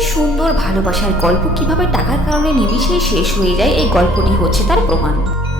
সুন্দর ভালোবাসার গল্প কীভাবে টাকার কারণে নিমিশেই শেষ হয়ে যায় এই গল্পটি হচ্ছে তার প্রমাণ।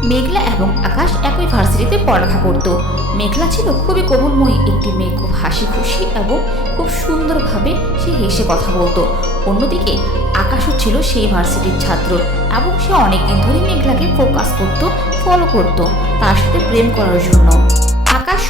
মেঘলা এবং আকাশ একই ভার্সিটিতে পড়ালেখা করত। মেঘলা ছিল খুবই কোমলময়ী, একটি মেয়ে খুব হাসি খুশি এবং খুব সুন্দরভাবে সে হেসে কথা বলতো। অন্যদিকে আকাশও ছিল সেই ভার্সিটির ছাত্র এবং সে অনেকদিন ধরে মেঘলাকে ফোকাস করত ফলো করত, তার সাথে প্রেম করার জন্য।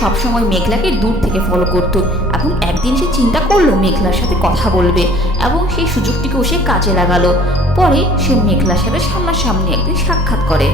সবসময় মেঘলাকে দূর থেকে ফলো করত। এবং একদিন সে চিন্তা করল মেঘলার সাথে কথা বলবে এবং সেই সুযোগটিকেও সে কাজে লাগালো। পরে সে মেঘলার সাথে সামনাসামনি একদিন সাক্ষাৎ করে।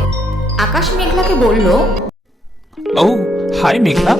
আকাশ মেঘলাকে বলল, ও হাই মেঘলা,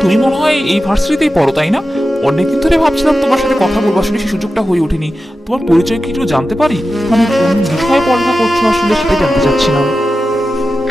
তুমি মনে হয় এই ভার্সিটিতেই পড়ো, তাই না? অনেকদিন ধরে ভাবছিলাম তোমার সাথে কথা বলব, আসলে সেই সুযোগটা হয়ে ওঠেনি। তোমার পরিচয় কি একটু জানতে পারি? মানে কোন বিষয়ে পড়াশোনা করছ আসলে সেটা জানতে চাচ্ছিলাম।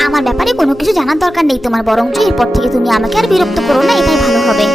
আমার ব্যাপারে কোনো কিছু জানার দরকার নেই তোমার বরঞ্চ এরপর থেকে তুমি আমাকে আর বিরক্ত করো না এটাই ভালো হবে।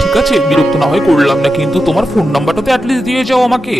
ঠিক আছে বিরক্ত না হয় করলাম না কিন্তু তোমার ফোন নাম্বারটা তো অ্যাটলিস্ট দিয়ে যাও আমাকে।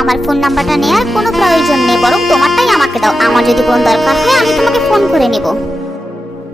আমার ফোন নাম্বারটা নেওয়ার কোনো প্রয়োজন নেই বরং তোমারটাই আমাকে দাও। আমার যদি কোনো দরকার হয় আমি তোমাকে ফোন করে নেব।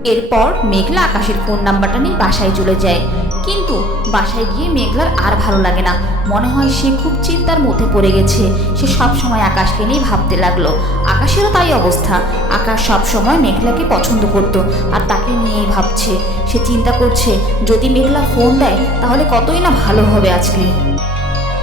এরপর মেঘলা আকাশের ফোন নাম্বারটা নিয়ে বাসায় চলে যায়। কিন্তু বাসায় গিয়ে মেঘলার আর ভালো লাগে না। মনে হয় সে খুব চিন্তার মধ্যে পড়ে গেছে। সে সব সময় আকাশকে নিয়ে ভাবতে লাগল। আকাশেরও তাই অবস্থা। আকাশ সব সময় মেঘলাকে পছন্দ করত আর তাকে নিয়েই ভাবছে। সে চিন্তা করছে, যদি মেঘলা ফোন দেয়, তাহলে কতই না ভালো হবে আজকে।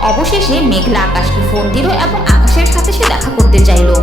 অবশেষে মেঘলা আকাশকে ফোন দিল এবং আকাশের সাথে সে দেখা করতে চাইলো।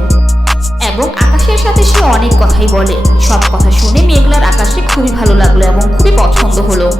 এবং আকাশের সাথে সে অনেক কথাই বলে। সব কথা শুনে মেঘলার আকাশকে খুবই ভালো লাগল এবং খুবই পছন্দ হলো।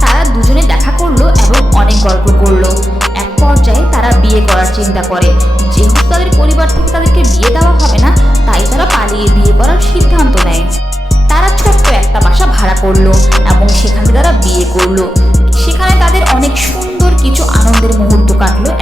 তারা দুজনে দেখা করল এবং অনেক গল্প করল। এক পর্যায়ে তারা বিয়ে করার চিন্তা করে। যেহেতু তাদের পরিবার থেকে তাদেরকে বিয়ে দেওয়া হবে না, তাই তারা পালিয়ে বিয়ে করার সিদ্ধান্ত নেয়। তারা ছোট্ট একটা বাসা ভাড়া করল এবং সেখানে তারা বিয়ে করল। সেখানে তাদের অনেক সুন্দর কিছু আনন্দের মুহূর্ত কাটলো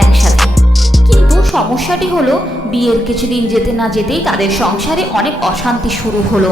সমস্যাটি হলো, বিয়ের কিছুদিন যেতে না যেতেই তাদের সংসারে অনেক অশান্তি শুরু হলো।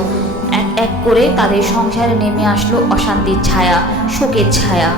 এক এক করে তাদের সংসারে নেমে আসলো অশান্তির ছায়া, শোকের ছায়া।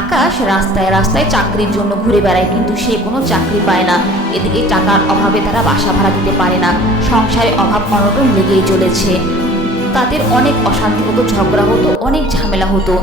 আকাশ রাস্তায় রাস্তায় চাকরির জন্য ঘুরে বেড়ায়, কিন্তু সে কোনো চাকরি পায় না। এদিকে টাকার অভাবে তারা বাসা ভাড়া দিতে পারে না। সংসারে অভাব অনটন লেগেই চলেছে। তাদের অনেক অশান্তি হতো, ঝগড়া হতো, অনেক ঝামেলা হতো।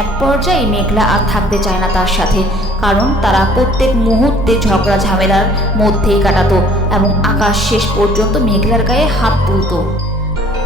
এক পর্যায়ে মেঘলা আর থাকতে চায় না তার সাথে, কারণ তারা প্রত্যেক মুহূর্তে ঝগড়া ঝামেলার মধ্যেই কাটাতো এবং আকাশ শেষ পর্যন্ত মেঘলার গায়ে হাত তুলতো।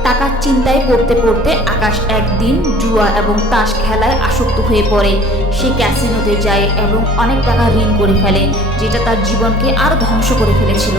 টাকার চিন্তায় পড়তে পড়তে আকাশ একদিন জুয়া এবং তাস খেলায় আসক্ত হয়ে পড়ে। সে ক্যাসিনোতে যায় এবং অনেক টাকা ঋণ করে ফেলে, যেটা তার জীবনকে আর ধ্বংস করে ফেলেছিল।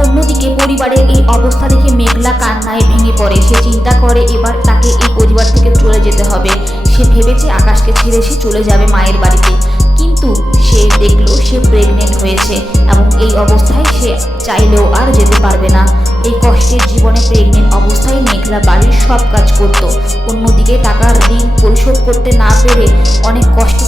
অন্যদিকে পরিবারের এই অবস্থা দেখে মেঘলা কান্নায় ভেঙে পড়ে। সে চিন্তা করে এবার তাকে এই পরিবার থেকে চলে যেতে হবে। সে ভেবেছে আকাশকে ছেড়ে সে চলে যাবে মায়ের বাড়িতে। কিন্তু সে দেখল সে প্রেগনেন্ট হয়েছে এবং এই অবস্থায় সে চাইলেও আর যেতে পারবে না। এই কষ্টের জীবনে প্রেগনেন্ট অবস্থায় মেঘলা বাড়ির সব কাজ করত। অন্যদিকে টাকার ঋণ পরিশোধ করতে না পেরে অনেক কষ্টে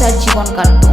তার জীবন কাটতো।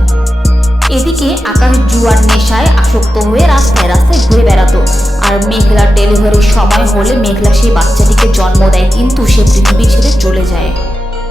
এদিকে আকাশ জুয়ার নেশায় আসক্ত হয়ে রাস্তায় রাস্তায় ঘুরে বেড়াতো। আর মেঘলার ডেলিভারির সময় হলে মেঘলা সেই বাচ্চাটিকে জন্ম দেয়, কিন্তু সে পৃথিবী ছেড়ে চলে যায়।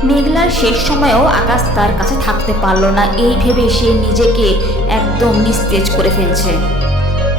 মেঘলার শেষ সময়েও আকাশ তার কাছে থাকতে পারল না, এই ভেবে সে নিজেকে একদম নিস্তেজ করে ফেলছে।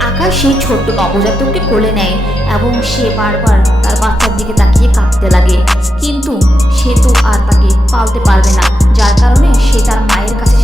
আকাশ সেই ছোট্ট নবজাতককে কোলে নেয় এবং সে বারবার তার বাচ্চার দিকে তাকিয়ে কাঁদতে লাগে। কিন্তু সে তো আর তাকে পালতে পারবে না, যার কারণে সে তার মায়ের কাছে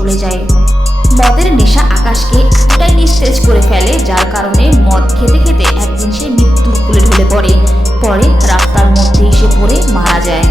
চলে যায়। মদের নেশা আকাশকে এতটাই নিস্তেজ করে ফেলে, যার কারণে মদ খেতে খেতে একদিন সে মৃত্যুর কুলে ঢলে পড়ে। পরে রাস্তার মধ্যেই সে পড়ে, মারা যায়।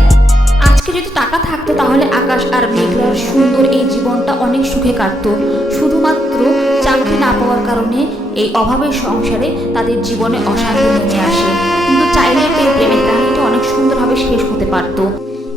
আজকে যদি টাকা থাকতো তাহলে আকাশ আর মেঘলার সুন্দর এই জীবনটা অনেক সুখে কাটতো। শুধুমাত্র চাকরি না পাওয়ার কারণে এই অভাবের সংসারে তাদের জীবনে অশান্তি নেমে আসে। কিন্তু চাইলে এই প্রেমের কাহিনীটা অনেক সুন্দরভাবে শেষ হতে পারতো।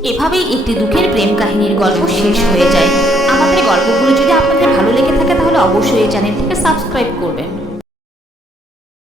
এভাবেই একটি দুঃখের প্রেম কাহিনীর গল্প শেষ হয়ে যায়। আমাদের গল্পগুলো যদি আপনাদের ভালো লেগে থাকে, তাহলে অবশ্যই এই চ্যানেলটিকে সাবস্ক্রাইব করবেন।